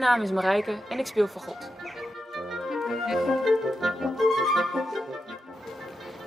Mijn naam is Marijke en ik speel voor God.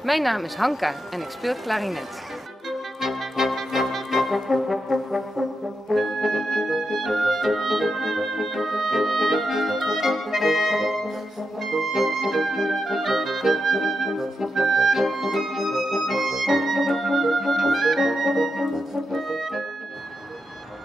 Mijn naam is Hanka en ik speel klarinet.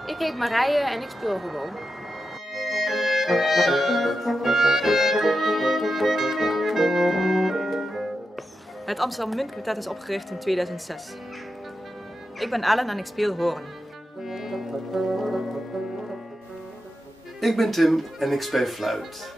Ik heet Marije en ik speel gewoon. Het Amsterdam Windquartet is opgericht in 2006. Ik ben Ellen en ik speel hoorn. Ik ben Tim en ik speel fluit.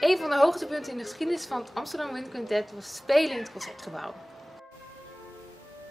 Een van de hoogtepunten in de geschiedenis van het Amsterdam Wind Quintet was spelen in het Concertgebouw.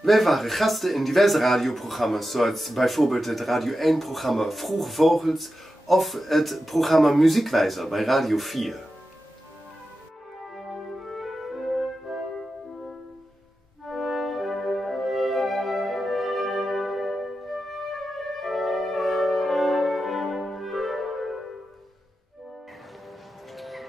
Wij waren gasten in diverse radioprogramma's, zoals bijvoorbeeld het Radio 1-programma Vroege Vogels of het programma Muziekwijzer bij Radio 4.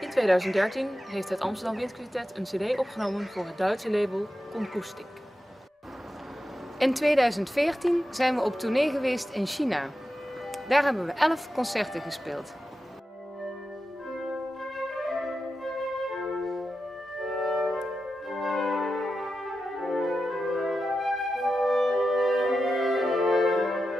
In 2013 heeft het Amsterdam Windquartet een cd opgenomen voor het Duitse label Concoustic. In 2014 zijn we op tournee geweest in China. Daar hebben we 11 concerten gespeeld.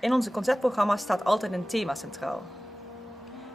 In onze concertprogramma staat altijd een thema centraal.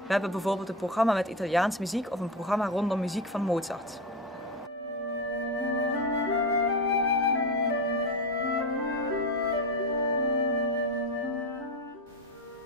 We hebben bijvoorbeeld een programma met Italiaanse muziek of een programma rondom muziek van Mozart.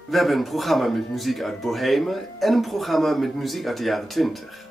We hebben een programma met muziek uit Bohemen en een programma met muziek uit de jaren 20.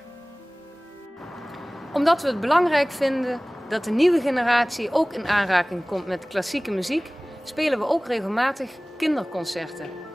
Omdat we het belangrijk vinden dat de nieuwe generatie ook in aanraking komt met klassieke muziek, spelen we ook regelmatig kinderconcerten.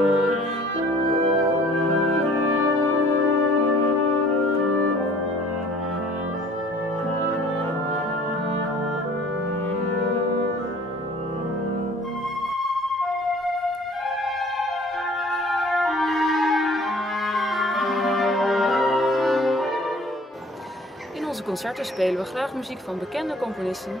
Concerten spelen we graag muziek van bekende componisten,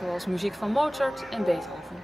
zoals muziek van Mozart en Beethoven.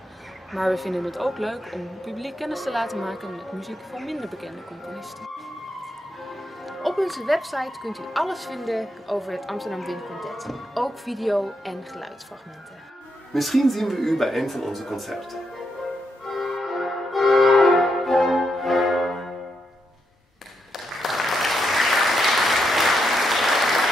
Maar we vinden het ook leuk om het publiek kennis te laten maken met muziek van minder bekende componisten. Op onze website kunt u alles vinden over het Amsterdam Wind Quintet. Ook video en geluidsfragmenten. Misschien zien we u bij een van onze concerten.